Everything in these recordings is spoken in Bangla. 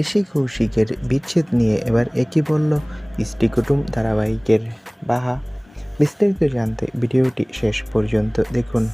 ঋষি কৌশিকের বিচ্ছেদ নিয়ে এবার একই বলল স্ত্রী কুটুম ধারাবাহিকের বাহা। বিস্তারিত জানতে ভিডিওটি শেষ পর্যন্ত দেখুন।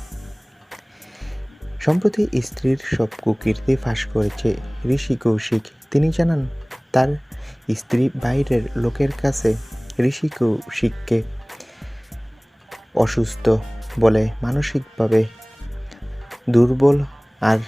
সম্প্রতি স্ত্রীর সব কুকীর্তি ফাঁস করেছে ঋষি কৌশিক। তিনি জানান, তার স্ত্রী বাইরের লোকের কাছে ঋষি কৌশিককে অসুস্থ বলে মানসিকভাবে দুর্বল আর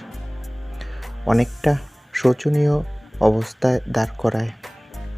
অনেকটা শোচনীয় অবস্থায় দাঁড় করায়।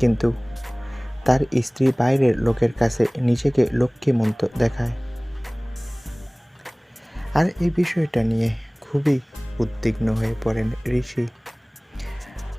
কিন্তু তার স্ত্রী বাইরের লোকের কাছে নিজেকে লক্ষ্মীমন্ত দেখায়। আর এই বিষয়টা নিয়ে খুবই উদ্বিগ্ন হয়ে পড়েন ঋষি।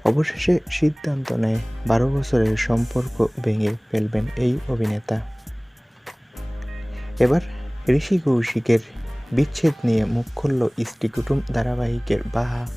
অবশেষে সিদ্ধান্ত নেয় বারো বছরের সম্পর্ক ভেঙে ফেলবেন এই অভিনেতা। এবার ঋষি কৌশিকের বিচ্ছেদ নিয়ে মুখ খুলল স্ত্রী কুটুম ধারাবাহিকের বাহা।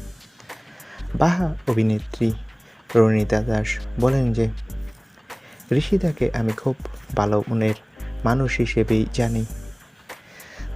বাহা অভিনেত্রী রণিতা দাস বলেন যে, ঋষিদাকে আমি খুব ভালো মনের মানুষ হিসেবেই জানি।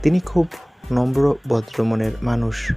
তিনি খুব নম্র, ভদ্র মনের মানুষ।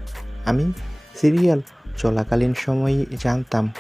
আমি সিরিয়াল চলাকালীন সময়ই জানতাম,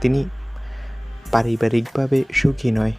তিনি পারিবারিকভাবে সুখী নয়।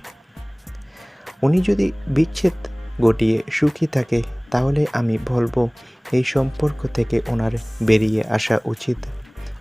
উনি যদি বিচ্ছেদ ঘটিয়ে সুখী থাকে, তাহলে আমি বলব, এই সম্পর্ক থেকে ওনার বেরিয়ে আসা উচিত।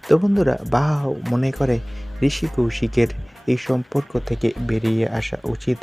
তো বন্ধুরা বাহাও মনে করে ঋষি কৌশিকের এই সম্পর্ক থেকে বেরিয়ে আসা উচিত।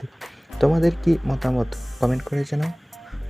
তোমাদের কি মতামত কমেন্ট করে জানাও।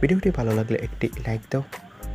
ভিডিওটি ভালো লাগলে একটি লাইক দাও।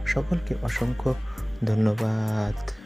সকলকে অসংখ্য ধন্যবাদ।